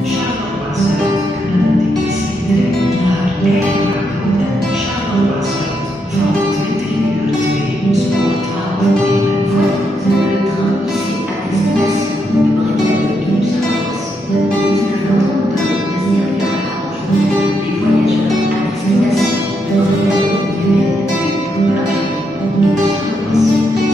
Snoertafel